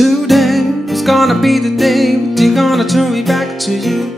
Today is gonna be the day they're gonna turn me back to you.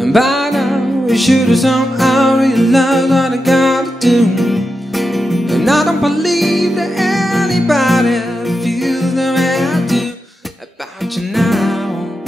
And by now, you should have somehow realized what I gotta do. And I don't believe that anybody feels the way I do about you now.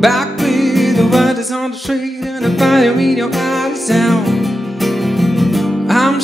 Back with the word is on the street and the fire in your eyes sound.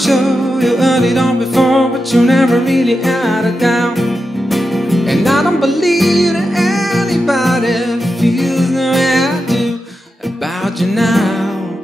Sure you it all before, but you never really had a doubt. And I don't believe that anybody feels the way I do about you now.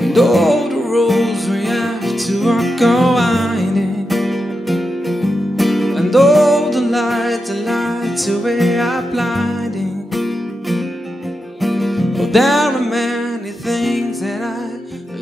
And all the roads we have to walk are winding. And all the lights, the lights away are blinding. Oh, there are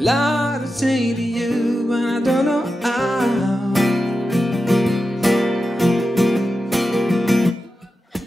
Would to say to you, but I don't know how.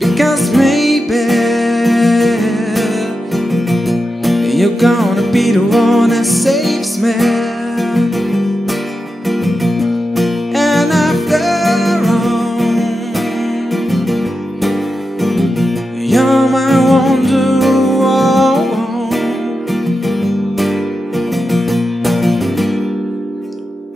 Because maybe you're gonna be the one that saves me.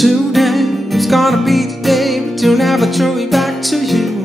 Today was gonna be the day, but you'll never throw it back to you.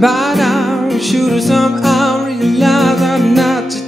By now, you should have somehow realized what not to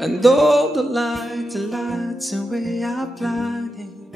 And all the lights, the lights and we are blinding.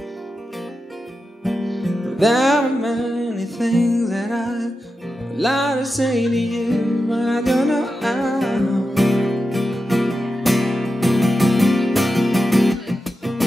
There are many things that I would like to say to you, but I don't know how.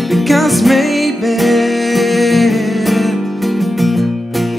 Because maybe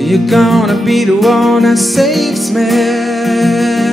you're gonna be the one that saves me.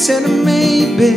Said maybe.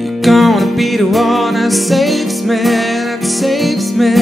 You're gonna be the one that saves me, that saves me.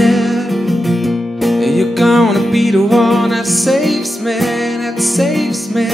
You're gonna be the one that saves me, that saves me.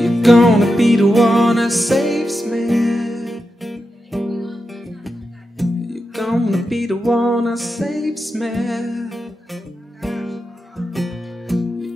You're gonna be the one that saves me. You're gonna be the one that saves me.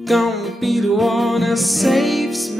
Gonna be the one that saves